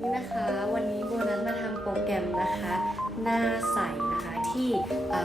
นี่นะคะวันนี้โบนัสมาทำโปรแกรมนะคะ หน้าใสนะคะที่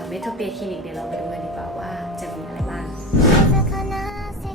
เมโทเปียคลินิกเดี๋ยวเรามาดูกันดีกว่าว่าจะมีอะไรบ้าง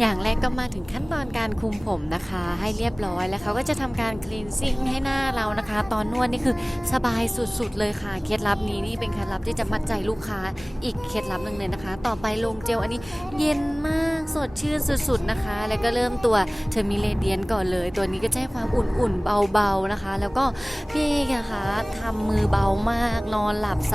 อย่างแรกก็มาถึงขั้นตอนการคุมผมนะคะ ให้เรียบร้อยแล้วเขาก็จะทำการคลีนซิ่งให้หน้าเรานะคะ ตอนนวดนี่คือสบายสุดๆเลยค่ะ เคล็ดลับนี้นี่เป็นเคล็ดลับที่จะมัดใจลูกค้าอีกเคล็ดลับหนึ่งเลยนะคะ ต่อไปลงเจลอันนี้เย็นมาก สดชื่นสุดๆนะคะ แล้วก็เริ่มตัวเทอร์มิเลเดียนก่อนเลย ตัวนี้ก็จะให้ความอุ่นๆเบาๆนะคะ แล้วก็พี่นะคะทำมือเบามากนอนหลับส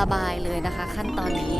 บายเลยนะคะ ขั้นตอนนี้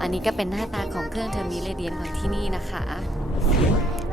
อันนี้ก็เป็นหน้าตาของเครื่องเทอร์มิเลเดียนของที่นี่นะคะ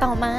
ต่อมา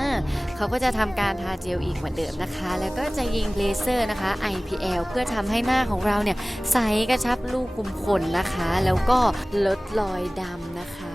เขาก็จะทำการทาเจลอีกเหมือนเดิมนะคะ แล้วก็จะยิงเลเซอร์นะคะ IPL เพื่อทำให้หน้าของเราเนี่ยใสกระชับลูกคุมขนนะคะ แล้วก็ลดรอยดำนะคะ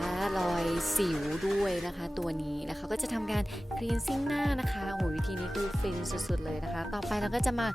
สิวด้วยนะคะ ตัวนี้แล้วเขาก็จะทำการคลีนซิ่งหน้านะคะโหวิธีนี้คือฟินสุดๆเลยนะคะ ต่อไปเราก็จะมา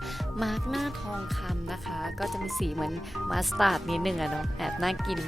มาร์กหน้าทองคำนะคะ ก็จะมีสีเหมือนมาสตาร์ดนิดนึงอะเนาะแอบน่ากิน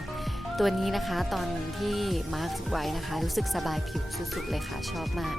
ตัวนี้นะคะตอนที่มาร์กไว้นะคะ รู้สึกสบายผิวสุดๆเลยค่ะชอบมาก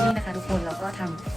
นี่นะคะทุกคนเราก็ทำ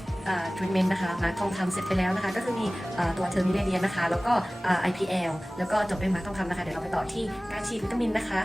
ทรีทเมนต์นะคะมาร์คทองคำเสร็จไปแล้วนะคะ ก็คือมีเอ่อตัวเทอร์มิเเดียนนะคะ แล้วก็อ่า IPL แล้วก็จบด้วยมาร์คทองคำนะคะ เดี๋ยวเราไปต่อที่การฉีดวิตามินนะคะ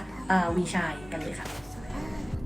วีชายกันเลยค่ะ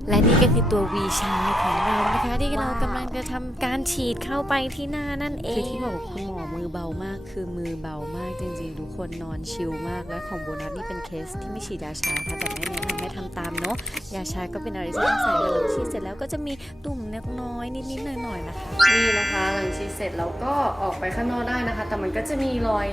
และนี่ก็คือตัว V ชายของเรานะคะ ที่เรากำลังจะทำการฉีดเข้าไปที่หน้านั่นเองคือที่บอกว่าคุณหมอมือเบามากคือมือเบามากจริงๆทุก คนนอนชิลมากและของโบนัสนี่เป็นเคสที่ไม่ฉีดยาชาค่ะแต่ไม่แนะนำให้ทำตามเนาะยาชาก็เป็นอะไรที่ต้องใส่หลังฉีดเสร็จแล้วก็จะมีตุ่มเล็กน้อยนิดๆหน่อยๆนะคะนี่นะคะหลังฉีดเสร็จเราก็ออกไปข้างนอกได้นะคะ แต่มันก็จะมีรอย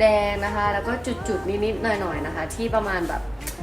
แดงนะคะ แล้วก็จุดๆนิดๆหน่อยๆนะคะ ที่ประมาณแบบ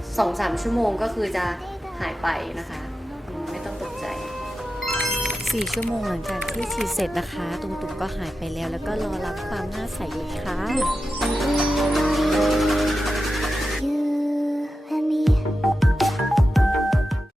2-3ชั่วโมงก็คือจะหายไปนะคะอืมไม่ต้องตกใจ4 ชั่วโมงหลังจากที่ฉีดเสร็จนะคะ ตุ่มๆก็หายไปแล้ว แล้วก็รอรับความหน้าใสเลยค่ะ